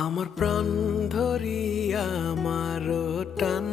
আমার প্রাণ ধরি আমার টান,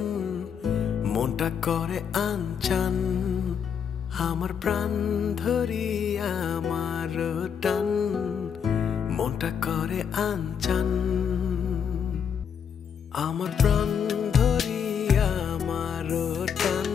মনটা করে আনচান। আমার প্রাণ ধরি আমার টান, মনটা করে আনচান। আমার প্রাণ ধরি আমার টান,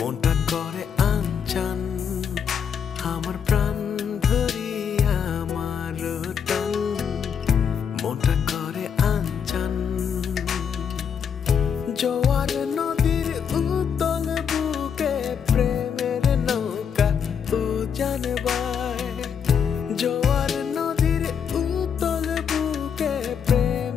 মনটা করে আনচান। আমার প্রাণ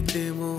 দেখেতে মনে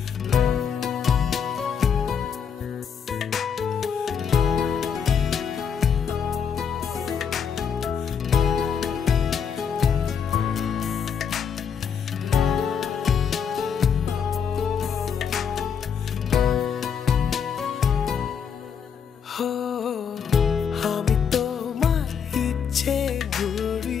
ইচ্ছে ঘুরি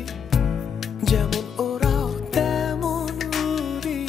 যেমন ওরাও তেমন উড়ি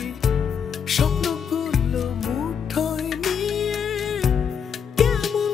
স্বপ্নগুলো মুঠোয় নিয়ে কেমন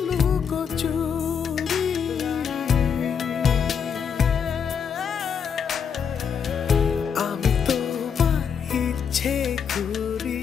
আমি তোমার ইচ্ছে ঘুরি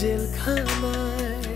জেলখানায়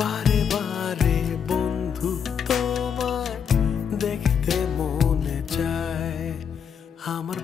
বারে বারে বন্ধু তোমায় দেখতে মনে চায়। আমার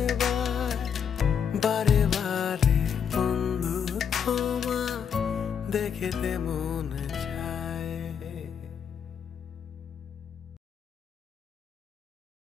উজান বায় বারে বারে বন্ধু তোমা দেখেতে মন